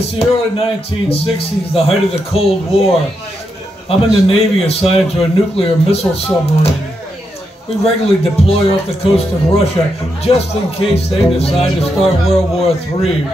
It's the early 1960s, the height of the Cold War. I'm in the Navy assigned to a nuclear missile submarine. We regularly deploy off the coast of Russia just in case they decide to start World War III.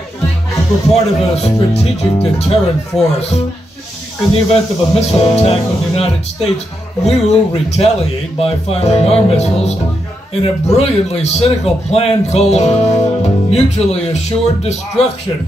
We're part of a strategic deterrent force. In the event of a missile attack on the United States, we will retaliate by firing our missiles in a brilliantly cynical plan called mutually assured destruction,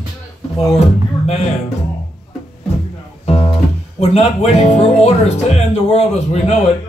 or MAD. We're not waiting for orders to end the world as we know it.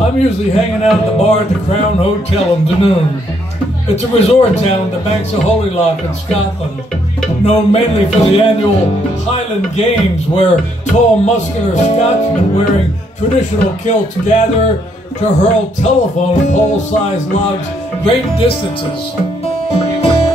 I'm usually hanging out at the bar at the Crown Hotel in Dunoon. It's a resort town on the banks of Holy Loch in Scotland, known mainly for the annual Highland Games, where tall, muscular Scotchmen wearing traditional kilts gather to hurl telephone pole-sized logs great distances.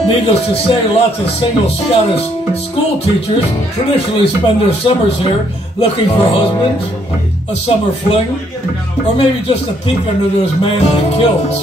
Needless to say, lots of single Scottish school teachers traditionally spend their summers here looking for husbands, a summer fling, or maybe just a peek under those manly kilts.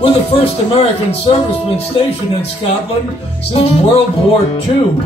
We're the first American servicemen stationed in Scotland since World War II,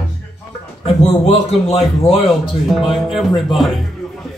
and we're welcomed like royalty by everybody,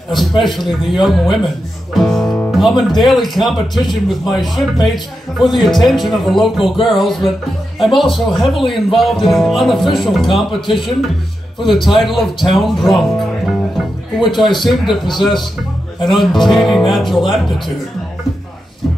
especially the young women. I'm in daily competition with my shipmates for the attention of the local girls, but I'm also heavily involved in an unofficial competition for the title of Town Drunk, for which I seem to possess an uncanny natural aptitude.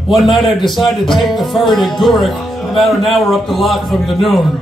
One night I decided to take the ferry to Gourock, about an hour up the loch from Dunoon.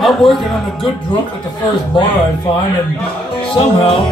I'm working on a good drunk at the first bar I find, and somehow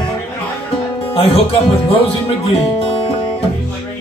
I hook up with Rosie McGee.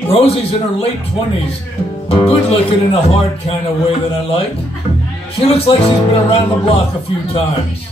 Rosie's in her late 20s, good looking in a hard kind of way that I like. She looks like she's been around the block a few times.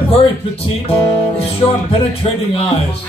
Very petite, with sharp, penetrating eyes.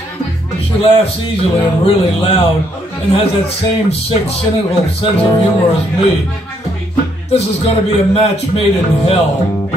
She laughs easily and really loud, and has that same sick, cynical sense of humor as me. This is going to be a match made in hell.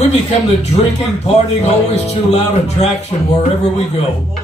We become the drinking, partying, always too loud attraction wherever we go.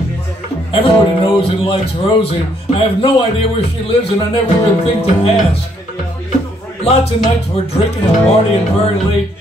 Everybody knows and likes Rosie. I have no idea where she lives, and I never even think to ask. Lots of nights we're drinking and partying very late,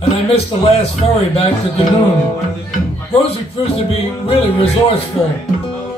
and I missed the last ferry back to Dunoon. Rosie proves to be really resourceful.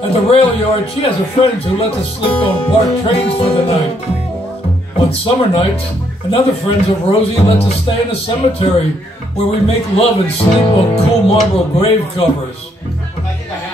At the rail yard, she has a friend who lets us sleep on parked trains for the night. On summer nights, another friend of Rosie lets us stay in a cemetery where we make love and sleep on cool marble grave covers.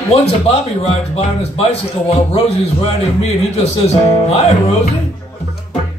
Once a Bobby rides by on his bicycle while Rosie's riding me, and he just says, Hi, Rosie.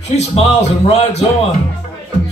She smiles and rides on.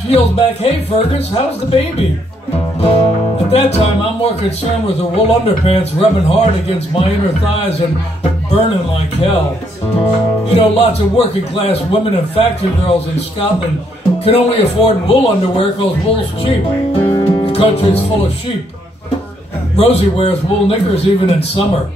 She yells back, Hey, Fergus, how's the baby? At that time, I'm more concerned with her wool underpants rubbing hard against my inner thighs and burning like hell. You know, lots of working class women and factory girls in Scotland can only afford wool underwear because wool's cheap. The country's full of sheep. Rosie wears wool knickers even in summer.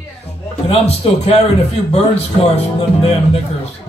And I'm still carrying a few burn scars from them damn knickers.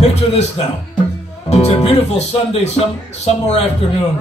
Picture this now. It's a beautiful Sunday some, summer afternoon.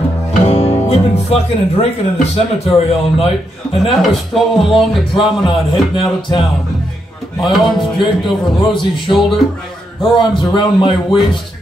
We've been fucking and drinking in the cemetery all night, and now we're strolling along the promenade heading out of town. My arms draped over Rosie's shoulder, her arms around my waist,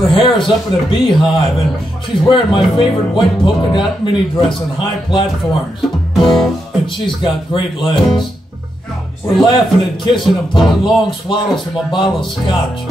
her hair is up in a beehive, and she's wearing my favorite white polka dot mini dress and high platforms and she's got great legs. We're laughing and kissing and pulling long swallows from a bottle of scotch.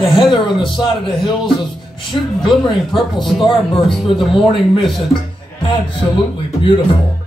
The heather on the side of the hills is shooting glimmering purple starbursts through the morning mist. It's absolutely beautiful.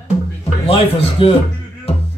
Life is good,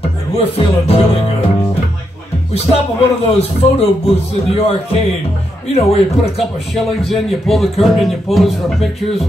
and we're feeling really good. Stop at one of those photo booths in the arcade, you know, where you put a couple shillings in, you pull the curtain, you pose for pictures.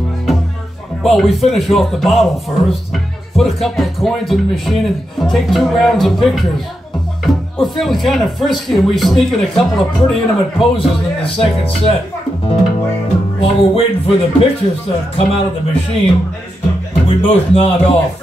Well, we finish off the bottle first put a couple of coins in the machine and take two rounds of pictures. We're feeling kind of frisky and we sneak in a couple of pretty intimate poses in the second set. While we're waiting for the pictures to come out of the machine, we both nod off.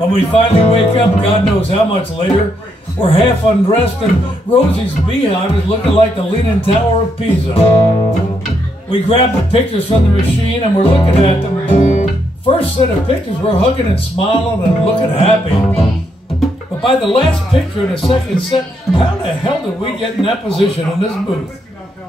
When we finally wake up, God knows how much later, we're half undressed and Rosie's beehive is looking like the Leaning Tower of Pisa. We grab the pictures from the machine and we're looking at them First set of pictures, we're hugging and smiling and looking happy. But by the last picture in the second set, how the hell did we get in that position in this booth?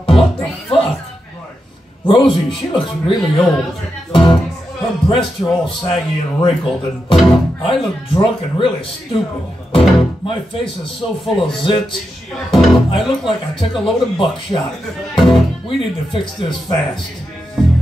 What the fuck? Rosie, she looks really old. Her breasts are all saggy and wrinkled, and I look drunk and really stupid. My face is so full of zits, I look like I took a load of buckshot. We need to fix this fast.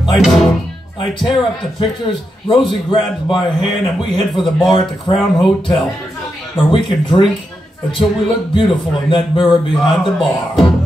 I, I tear up the pictures, Rosie grabs my hand, and we head for the bar at the Crown Hotel, where we can drink until we look beautiful in that mirror behind the bar.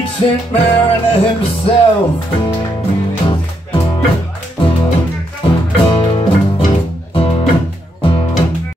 Ancient mariner himself,